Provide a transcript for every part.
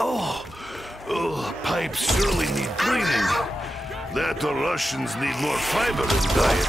Oh, oh, pipes surely need cleaning. That the Russians need more fiber in diet.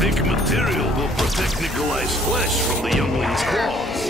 Thick material will protect Nikolai's flesh from the youngling's claws.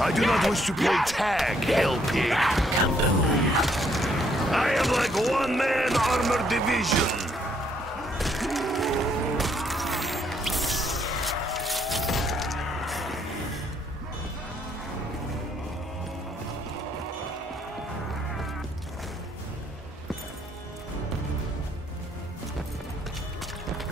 I do not wish to play tag, hell pig. I am like one-man armored division.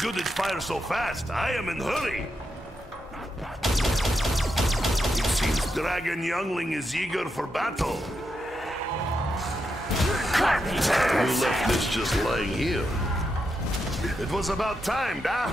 Good it fires so fast. I am in hurry. It seems Dragon Youngling is eager for battle. You left this just lying here. It was about time, da?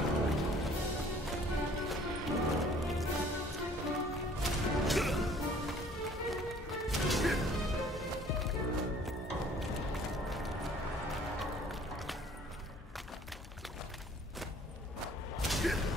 Yeah.